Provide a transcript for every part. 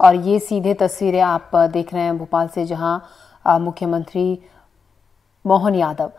और ये सीधे तस्वीरें आप देख रहे हैं भोपाल से जहाँ मुख्यमंत्री मोहन यादव।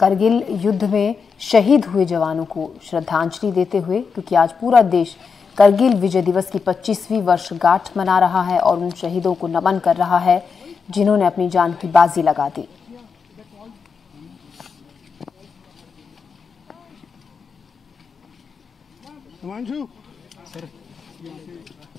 करगिल युद्ध में शहीद हुए जवानों को श्रद्धांजलि देते हुए क्योंकि आज पूरा देश करगिल विजय दिवस की 25वीं वर्षगांठ मना रहा है और उन शहीदों को नमन कर रहा है जिन्होंने अपनी जान की बाजी लगा दी।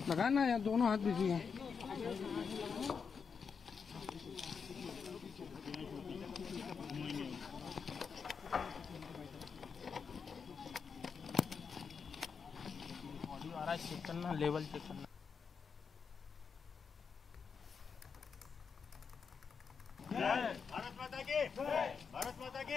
लगाना यार, दोनों हाथ बिज़ी हैं। लेवल चेक करना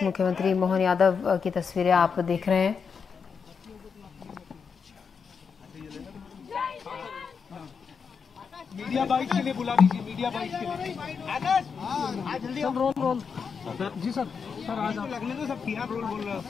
मुख्यमंत्री मोहन यादव की तस्वीरें आप देख रहे हैं। मीडिया बाइट के लिए बुला दीजिए मीडिया बाइट के लिए। हाँ जल्दी sir roll roll. Sir ji sir sir आज लगने तो सब किया रोल बोल रहा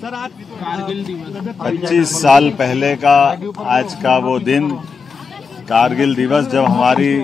सर आज पच्चीस साल पहले का आज का वो दिन कारगिल दिवस जब हमारी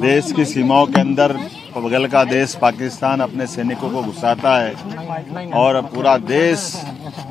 देश की सीमाओं के अंदर बगल का देश पाकिस्तान अपने सैनिकों को घुसाता है और पूरा देश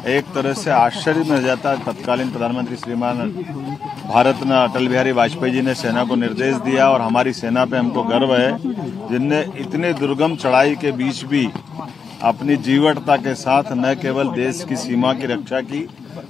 एक तरह से आश्चर्य में जाता है। तत्कालीन प्रधानमंत्री श्रीमान भारत रत्न अटल बिहारी वाजपेयी जी ने सेना को निर्देश दिया और हमारी सेना पे हमको गर्व है, जिनने इतने दुर्गम चढ़ाई के बीच भी अपनी जीवटता के साथ न केवल देश की सीमा की रक्षा की,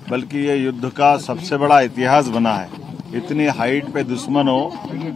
बल्कि ये युद्ध का सबसे बड़ा इतिहास बना है। इतनी हाइट पे दुश्मन हो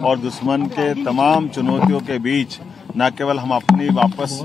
और दुश्मन के तमाम चुनौतियों के बीच न केवल हम अपनी वापस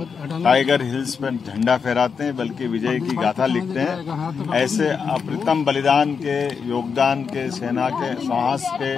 टाइगर हिल्स पर झंडा फहराते हैं बल्कि विजय की गाथा लिखते हैं। ऐसे अप्रतम बलिदान के योगदान के सेना के साहस के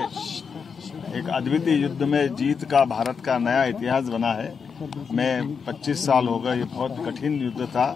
एक अद्वितीय युद्ध में जीत का भारत का नया इतिहास बना है। मैं 25 साल हो गए ये बहुत कठिन युद्ध था।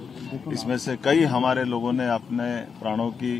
इसमें से कई हमारे लोगों ने अपने प्राणों की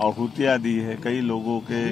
आहुतियाँ दी है। कई लोगों के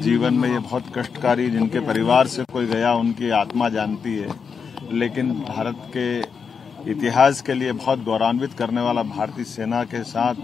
जीवन में ये बहुत कष्टकारी जिनके परिवार से कोई गया उनकी आत्मा जानती है। लेकिन भारत के इतिहास के लिए बहुत गौरवान्वित करने वाला भारतीय सेना के साथ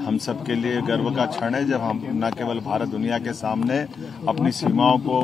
हम सब के लिए गर्व का क्षण है जब हम न केवल भारत दुनिया के सामने अपनी सीमाओं को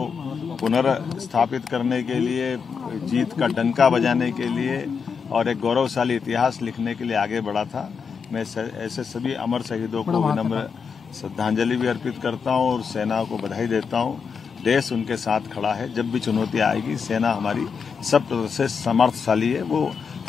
पुनर्स्थापित करने के लिए जीत का डंका बजाने के लिए और एक गौरवशाली इतिहास लिखने के लिए आगे बढ़ा था। मैं ऐसे सभी अमर शहीदों को विनम्र श्रद्धांजलि भी अर्पित करता हूँ और सेना को बधाई देता हूँ। देश उनके साथ खड़ा है। जब भी चुनौती आएगी, सेना हमारी सबसे समर्थशाली है। वो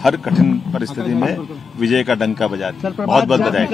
हर कठिन परिस्थिति में विजय का डंका बजाती है। बहुत बहुत बधाई।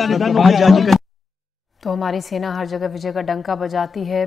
तो हमारी सेना हर जगह विजय का डंका बजाती है।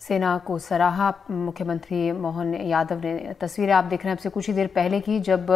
सेना को सराहा मुख्यमंत्री मोहन यादव ने तस्वीरें आप देख रहे हैं। आपसे कुछ ही देर पहले की जब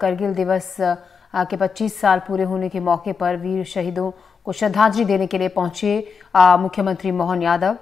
करगिल दिवस के 25 साल पूरे होने के मौके पर वीर शहीदों को श्रद्धांजलि देने के लिए पहुँचे मुख्यमंत्री मोहन यादव।